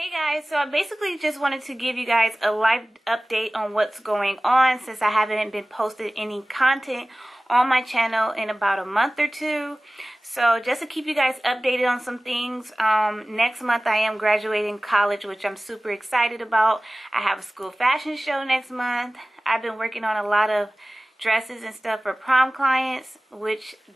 Hey guys, so I basically just wanted to give you guys a live update on what's going on since I haven't been posted any content on my channel in about a month or two. So just to keep you guys updated on some things, um, next month I am graduating college, which I'm super excited about. I have a school fashion show next month. I've been working on a lot of dresses and stuff for prom clients, which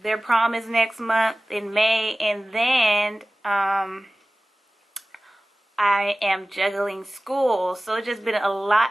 their prom is next month in May. And then um, I am juggling school. So it's just been a lot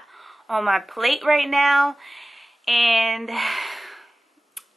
on my plate right now. And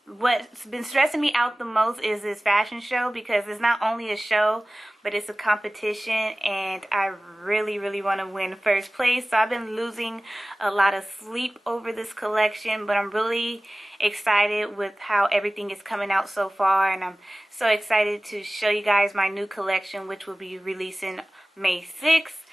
what's been stressing me out the most is this fashion show because it's not only a show but it's a competition and I really really want to win first place so I've been losing a lot of sleep over this collection but I'm really excited with how everything is coming out so far and I'm so excited to show you guys my new collection which will be releasing May 6th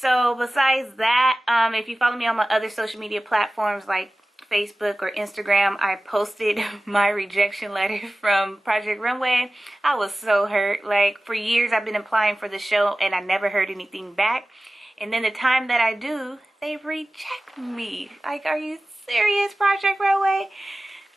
so besides that um, if you follow me on my other social media platforms like Facebook or Instagram, I posted my rejection letter from Project Runway. I was so hurt. Like, for years I've been applying for the show and I never heard anything back. And then the time that I do, they reject me. Like, are you serious, Project Runway?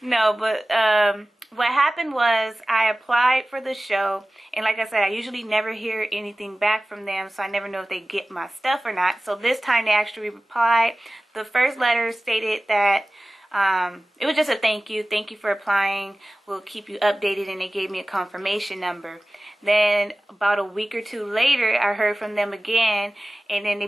No, but um, what happened was I applied for the show, and like I said, I usually never hear anything back from them, so I never know if they get my stuff or not. So this time they actually replied. The first letter stated that um, it was just a thank you. Thank you for applying. We'll keep you updated, and they gave me a confirmation number. Then about a week or two later, I heard from them again, and then they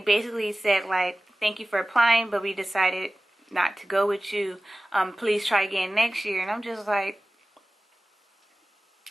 basically said like, thank you for applying, but we decided not to go with you. Um, please try again next year. And I'm just like,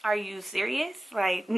are you serious? Like,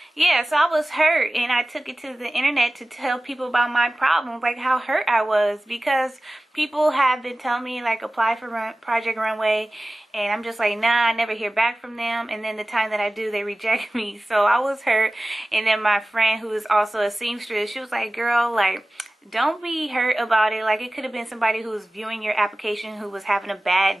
yeah, so I was hurt and I took it to the internet to tell people about my problems, like how hurt I was because people have been telling me like apply for Run Project Runway and I'm just like, nah, I never hear back from them. And then the time that I do, they reject me. So I was hurt. And then my friend who is also a seamstress, she was like, girl, like, don't be hurt about it. Like it could have been somebody who was viewing your application who was having a bad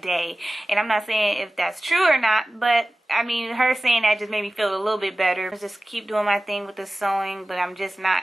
day. And I'm not saying if that's true or not, but I mean, her saying that just made me feel a little bit better. Just keep doing my thing with the sewing, but I'm just not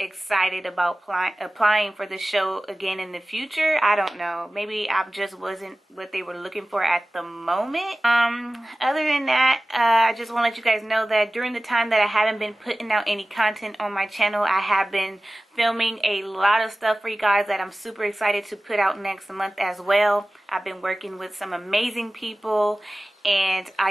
excited about apply, applying for the show again in the future. I don't know. Maybe I just wasn't what they were looking for at the moment. Um, other than that, uh, I just want to let you guys know that during the time that I haven't been putting out any content on my channel, I have been filming a lot of stuff for you guys that I'm super excited to put out next month as well. I've been working with some amazing people and I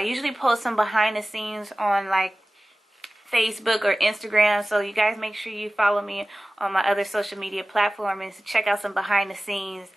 usually post some behind the scenes on like Facebook or Instagram. So you guys make sure you follow me on my other social media platforms and check out some behind the scenes.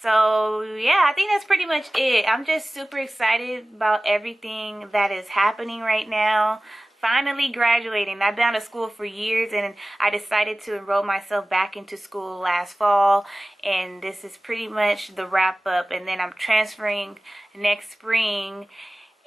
So yeah, I think that's pretty much it. I'm just super excited about everything that is happening right now. Finally graduating. I've been out of school for years and I decided to enroll myself back into school last fall. And this is pretty much the wrap up. And then I'm transferring next spring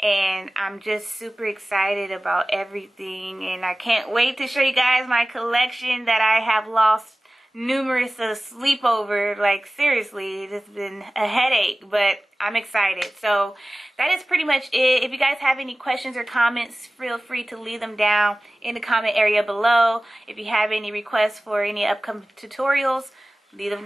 and I'm just super excited about everything and I can't wait to show you guys my collection that I have lost numerous of sleep over like seriously it's been a headache but I'm excited. So that is pretty much it. If you guys have any questions or comments feel free to leave them down in the comment area below. If you have any requests for any upcoming tutorials leave them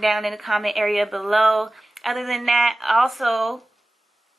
down in the comment area below. Other than that also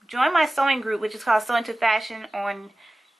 join my sewing group, which is called Sewing to Fashion on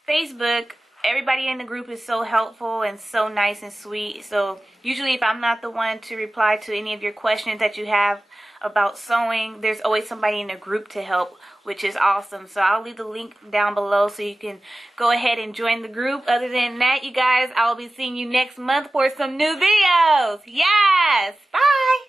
Facebook. Everybody in the group is so helpful and so nice and sweet. So usually if I'm not the one to reply to any of your questions that you have about sewing, there's always somebody in the group to help, which is awesome. So I'll leave the link down below so you can go ahead and join the group. Other than that, you guys, I'll be seeing you next month for some new videos. Yes! Bye!